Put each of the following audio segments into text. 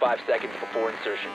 Five seconds before insertion.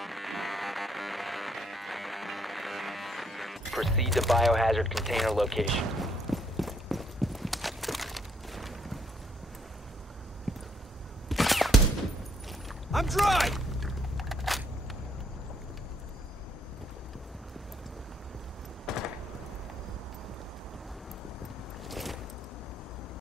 Proceed to biohazard container location. I'm dry!